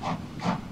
you